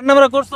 রান্না বাড়া করছ?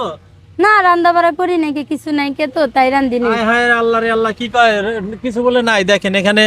না রান্না বাড়া করি নাকি কিছু নাই কে তো তাই রান্ধি নি হায় হায় আল্লাহ রে আল্লাহ কি কয়? কিছু বলে নাই দেখেন এখানে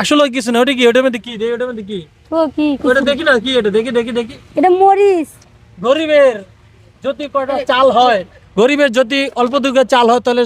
আসলে কিছু না ওটা কি ওটার মধ্যে কি ওটার মধ্যে কি? ও কি ওটা দেখি না কি এটা? দেখি দেখি দেখি। এটা মরিচ। গরিবের যদি কয়টা চাল হয় গরিবের যদি অল্প দুর্গের চাল হয় তাহলে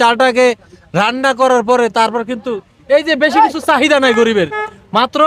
চালটাকে রান্না করার পরে তারপর কিন্তু এই যে বেশি কিছু চাহিদা নাই গরিবের। মাত্র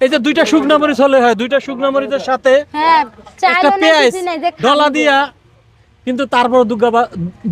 এই যে দুইটা শুকনা মরিচ হলে হয় দুইটা শুকনা মরিচের সাথে হ্যাঁ একটা পেঁয়াজ ডলা দিয়া কিন্তু তারপর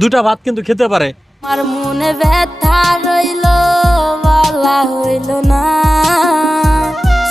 দুটা ভাত কিন্তু খেতে পারে। আমার মনে ব্যথা রইল বলা হইল না।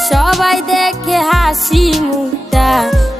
সবাই দেখে হাসি মুখটা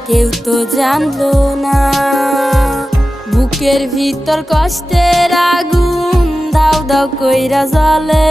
কেউ তো জানলো না। বুকের ভিতর কষ্টের আগুন দাও দাও কইরা জ্বলে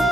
গো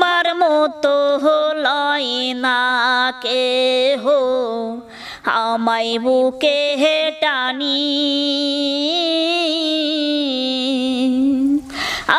তোমার মতো হলাই না কে হো আমায় বুকে হেটানি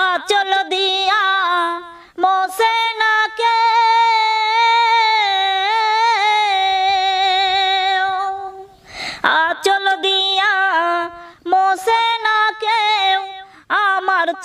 আচল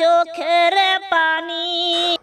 চোখের পানি।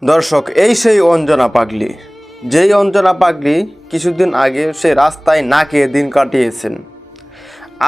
দর্শক, এই সেই অঞ্জনা পাগলি। যেই অঞ্জনা পাগলি কিছুদিন আগে সে রাস্তায় না খেয়ে দিন কাটিয়েছেন।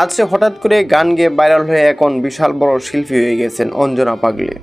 আজ সে হঠাৎ করে গান গেয়ে ভাইরাল হয়ে এখন বিশাল বড় শিল্পী হয়ে গেছেন অঞ্জনা পাগলি।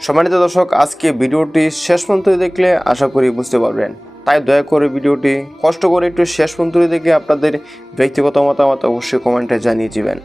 সম্মানিত দর্শক, আজকে ভিডিওটি শেষ পর্যন্ত দেখলে আশা করি বুঝতে পারবেন। তাই দয়া করে ভিডিওটি কষ্ট করে একটু শেষ পর্যন্ত দেখে আপনাদের ব্যক্তিগত মতামত অবশ্যই কমেন্টে জানিয়ে দিবেন।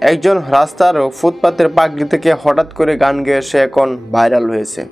একজন রাস্তার ফুটপাতের পাগলি থেকে হঠাৎ করে গান গেয়ে সে এখন ভাইরাল হয়েছে।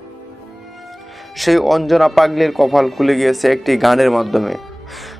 সেই অঞ্জনা পাগলির কপাল খুলে গিয়েছে একটি গানের মাধ্যমে।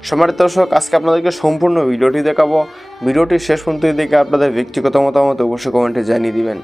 সম্মানিত দর্শক, আজকে আপনাদেরকে সম্পূর্ণ ভিডিওটি দেখাবো। ভিডিওটি শেষ পর্যন্ত দেখে আপনাদের ব্যক্তিগত মতামত অবশ্যই কমেন্টে জানিয়ে দিবেন।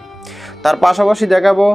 তার পাশাপাশি দেখাবো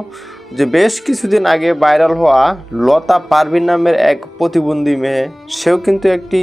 যে বেশ কিছুদিন আগে ভাইরাল হওয়া লতা পারভিন নামের এক প্রতিবন্ধী মেয়ে, সেও কিন্তু একটি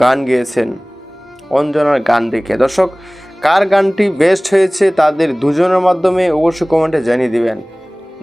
গান গেয়েছেন। অঞ্জনার গান দেখে। দর্শক কার গানটি বেস্ট হয়েছে তাদের দুজনের মাধ্যমে অবশ্যই কমেন্টে জানিয়ে দিবেন।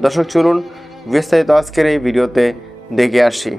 দর্শক চলুন বিস্তারিত আজকের এই ভিডিওতে দেখে আসি।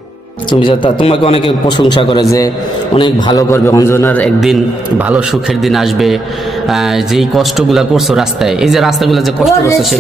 তুমি যে তোমাকে অনেকে প্রশংসা করে যে অনেক ভালো করবে অঞ্জনার একদিন ভালো সুখের দিন আসবে আহ, যেই কষ্টগুলা করছ রাস্তায়। এই যে রাস্তাগুলো যে কষ্ট করছ সে।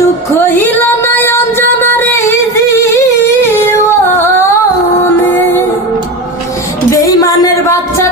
বেইমানের বাচ্চা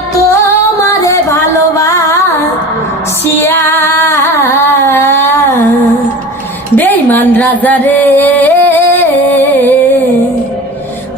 বেইমান রাজা রে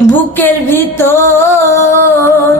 বুকের ভিতর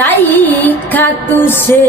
রাইখা তুষে,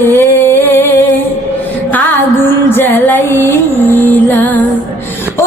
আগুন জ্বালাইলা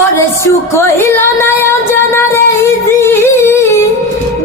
ওরে সুখ হইল না জানারে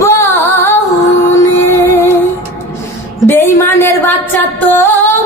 বনে বেইমানের বাচ্চা তো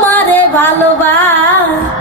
মারে ভালোবাসিয়া।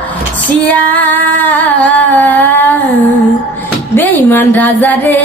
বেইমান রাজা রে,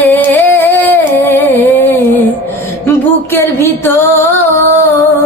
বুকের ভিতর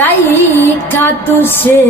রাইখা তুষে,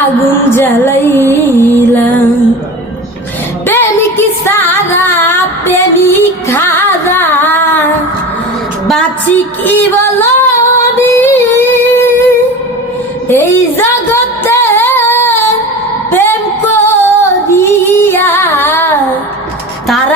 আগুন জ্বালাইলাম। প্রেমিক সারা, প্রেমিক খারা বাঁচি কি বলো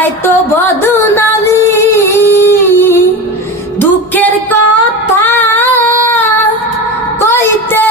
তারাই তো বদনামি। দুঃখের কথা কইতে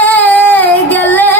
গেলে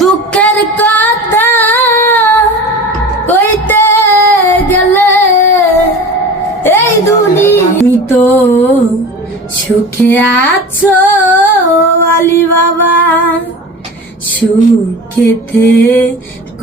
দুঃখের কথা কইতে গেলে এই দুনি তো সুখে আছো আলি বাবা সুখেতে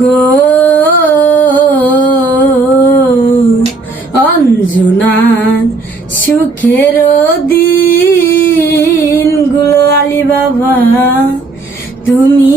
গো অঞ্জনার সুখের দিনগুলো আলি বাবা তুমি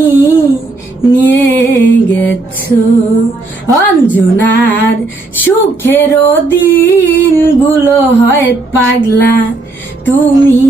নিয়ে গেছো। অঞ্জনার, সুখের দিনগুলো হয় পাগলা, তুমি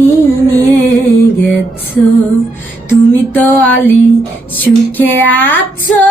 নিয়ে গেছো। তুমি তো আলি, সুখে আছো।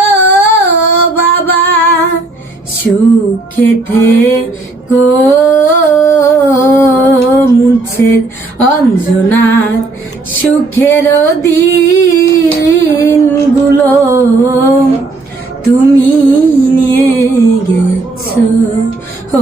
সুখে থেকো। মুছের অঞ্জনার সুখের দিনগুলো তুমি নিয়ে গেছো। ও,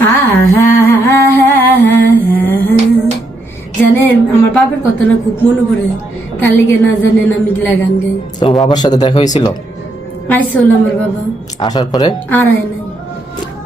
আহা, জানেন আমার বাপের কথা না, খুব মনে পড়ে। তার লিগে না জানেন আমি গান গাই। তোমার বাবার সাথে দেখা হয়েছিল? আইসল আমার বাবা। আসার পরে? আর আয় নাই।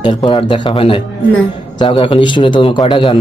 এরপর আর দেখা হয় নাই? না। যাও এখন স্টুডিওতে তোমার কয়টা গান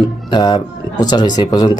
প্রচার হয়েছে এই পর্যন্ত?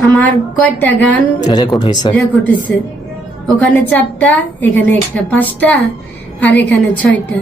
আমার কয়টা গান রেকর্ড হয়েছে। রেকর্ড হয়েছে। ওখানে চারটা এখানে একটা পাঁচটা আর এখানে ছয়টা।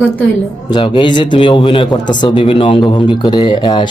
কত হইল। যাও এই যে তুমি অভিনয় করতেছো বিভিন্ন অঙ্গভঙ্গি করে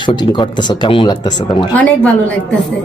শুটিং করতেছো কেমন লাগতেছে তোমার? অনেক ভালো লাগতেছে।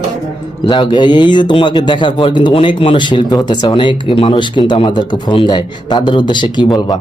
যাও এই যে তোমাকে দেখার পর কিন্তু অনেক মানুষ শিল্পী হতেছে অনেক মানুষ কিন্তু আমাদেরকে ফোন দেয়। তাদের উদ্দেশ্যে কি বলবা?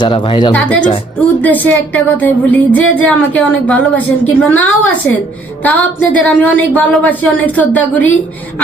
যারা ভাইরাল হতে তাদের চায়। উদ্দেশ্যে একটা কথাই বলি যে যে আমাকে অনেক ভালোবাসেন কিংবা নাও বাসেন তাও আপনাদের আমি অনেক ভালোবাসি অনেক শ্রদ্ধা করি।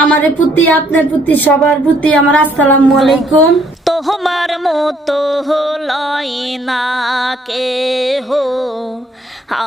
আমার প্রতি আপনার প্রতি সবার প্রতি আমার আসসালামু আলাইকুম। তোমার মতো হলয় না কে হো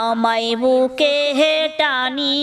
আমায় বুকে হেটানি।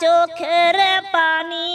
চোখের পানি।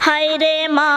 হাইরে মা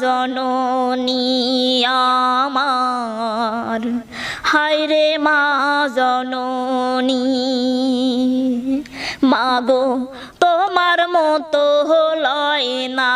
জননী আমার হাইরে মা জননী। মাগো, তোমার মতো লয় না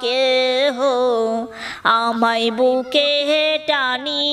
কেহ, আমায় বুকে টানি।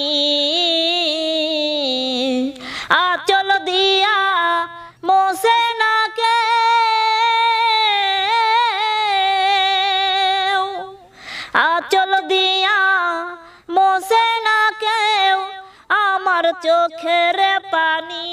চোখের পানি।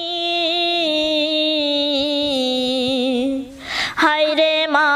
হাইরে মা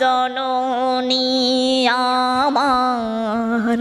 জননী আমার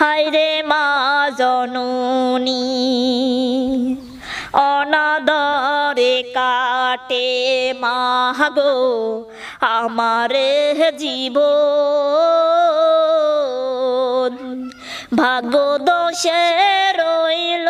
হাইরে মা জননী। অনাদরে কাটে মাগো আমার জীব ভাগ্য দোষে রইল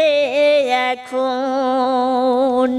দূরেতে এখন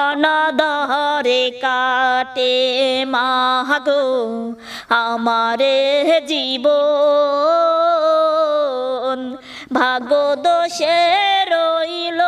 অনাদরে কাটে মাগো আমারে জীবন। ভাগ্য দোষে রইল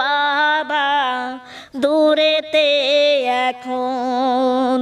বাবা দূরেতে এখন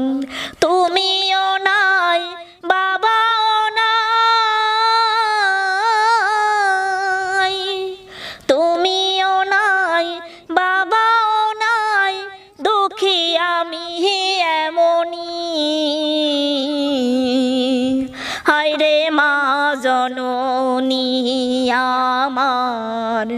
আমার।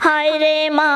হাইরে মা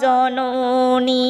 জননী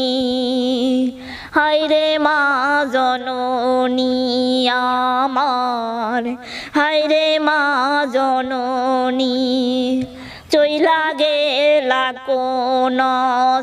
হাইরে মা জননী আমার। হাইরে মা জননী, চইলা গেলা কোন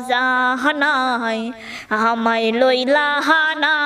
জাহানাই আমায় লইলা হানা।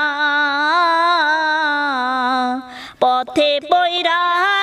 পথে পৈরা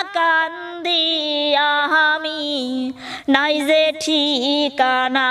আমি নাই যে ঠিকানা।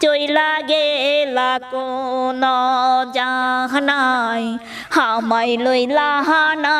চইলা গেলা কোন জাহানাই আমায় লইলা হানা।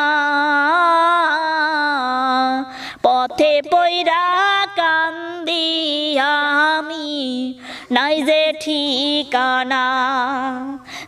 পথে পৈরা কান্দি আমি নাই যে ঠিকানা।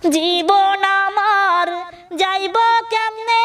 জীবন আমার যাইব কেমনে?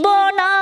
জীবন আমার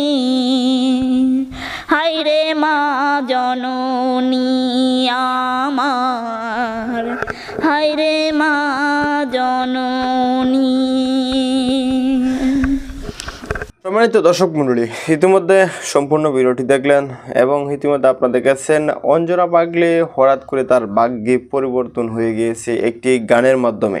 সম্মানিত দর্শক মণ্ডলী, ইতিমধ্যে সম্পূর্ণ ভিডিওটি দেখলেন এবং ইতিমধ্যে আপনারা দেখেছেন অঞ্জনা বাগলে হঠাৎ করে তার বাগ্যে পরিবর্তন হয়ে গিয়েছে একটি গানের মাধ্যমে।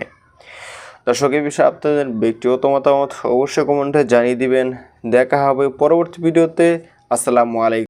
দর্শক, এই বিষয়ে আপনাদের ব্যক্তিগত মতামত অবশ্যই কমেন্টে জানিয়ে দিবেন। দেখা হবে পরবর্তী ভিডিওতে। আসসালামু আলাইকুম।